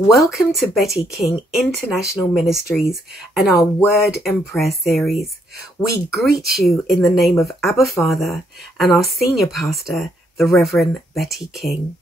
Welcome to Betty King International Ministries and our Word and Prayer series. We greet you in the name of Abba Father and our senior pastor, the Reverend Betty King.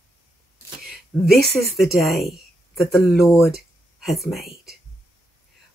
This is the day that the Lord has made.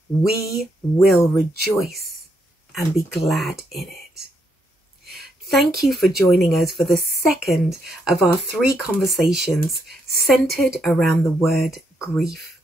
We will rejoice and be glad in it. Thank you for joining us for the second of our three conversations centered around the word grief.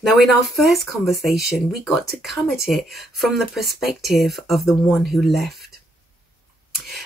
Now, in our first conversation, we got to come at it from the perspective of the one who left.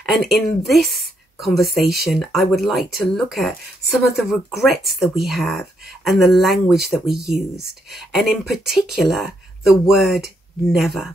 And in this conversation, I would like to look at some of the regrets that we have and the language that we used, and in particular, the word never.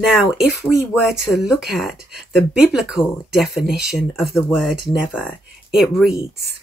Now, if we were to look at the biblical definition of the word never, it reads,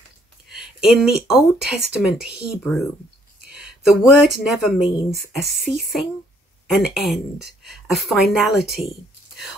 in the Old Testament Hebrew, the word never means a ceasing, an end, a finality,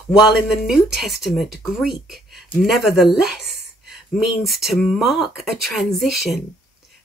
while in the New Testament Greek, nevertheless means to mark a transition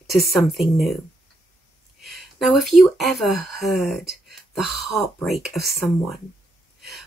to something new. Now, have you ever heard the heartbreak of someone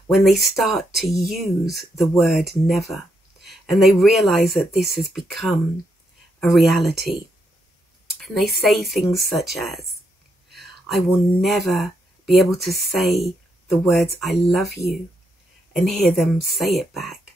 when they start to use the word never and they realize that this has become a reality? And they say things such as, I will never be able to say the words, I love you, and hear them say it back.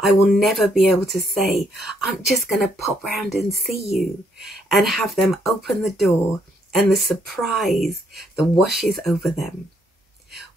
I will never be able to say, I'm just going to pop round and see you and have them open the door and the surprise that washes over them.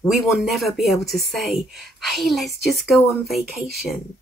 We will never be able to say, Hey, let's just go on vacation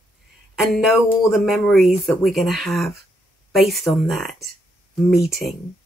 and know all the memories that we're going to have based on that meeting.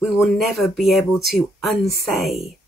We will never be able to unsay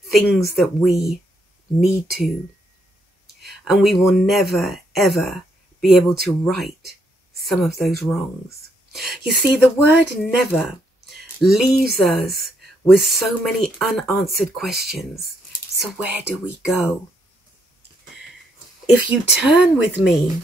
things that we need to. And we will never, ever be able to right some of those wrongs. You see, the word never leaves us with so many unanswered questions. So where do we go? If you turn with me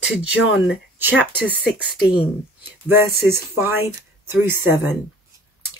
to John chapter 16, verses 5 through 7,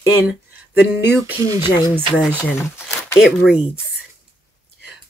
in the New King James Version, it reads,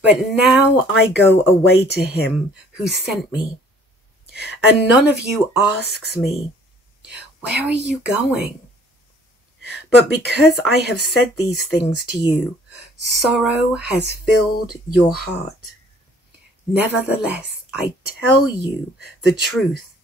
But now I go away to him who sent me, and none of you asks me, Where are you going? But because I have said these things to you, sorrow has filled your heart. Nevertheless, I tell you the truth.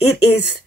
It is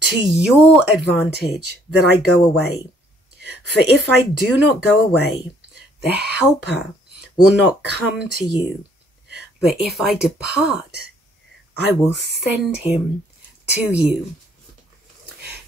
to your advantage that I go away. For if I do not go away, the helper will not come to you. But if I depart, I will send him to you.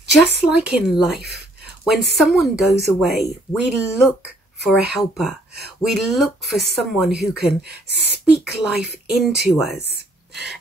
Just like in life, when someone goes away, we look for a helper. We look for someone who can speak life into us.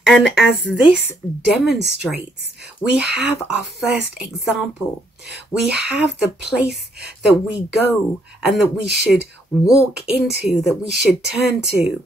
And as this demonstrates, we have our first example. We have the place that we go and that we should walk into, that we should turn to.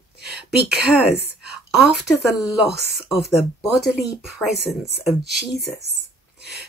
Because after the loss of the bodily presence of Jesus,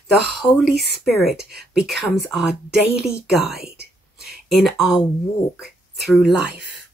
the Holy Spirit becomes our daily guide in our walk through life.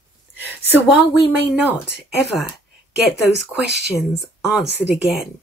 So while we may not ever get those questions answered again,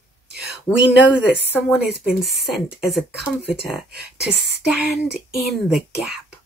we know that someone has been sent as a comforter to stand in the gap.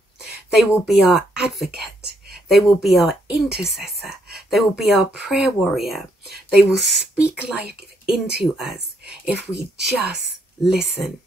They will be our advocate. They will be our intercessor. They will be our prayer warrior. They will speak life into us if we just listen.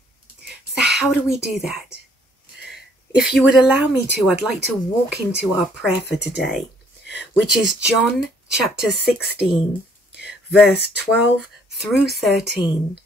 So how do we do that? If you would allow me to, I'd like to walk into our prayer for today, which is John chapter 16, verse 12 through 13,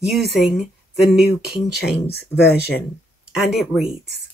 using the New King James Version. And it reads,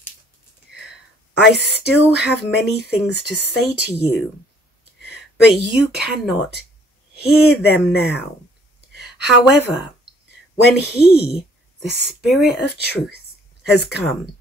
I still have many things to say to you, but you cannot hear them now. However, when he, the Spirit of truth, has come,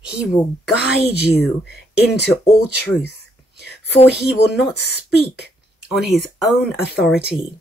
he will guide you into all truth, for he will not speak on his own authority,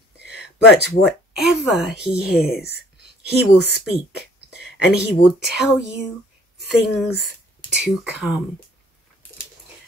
but whatever he hears, he will speak, and he will tell you things to come.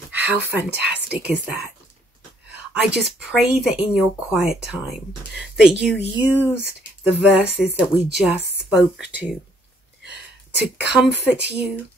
How fantastic is that? I just pray that in your quiet time that you used the verses that we just spoke to to comfort you,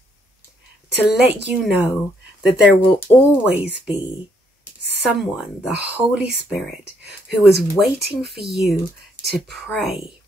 to let you know that there will always be someone, the Holy Spirit, who is waiting for you to pray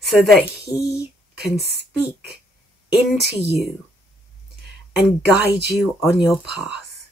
so that he can speak into you and guide you on your path.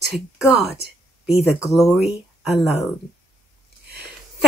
To God be the glory alone.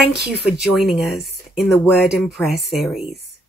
Thank you for joining us in the Word and Prayer series.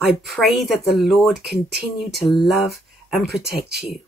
I pray that the Lord continue to love and protect you.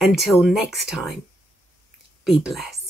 Until next time, be blessed.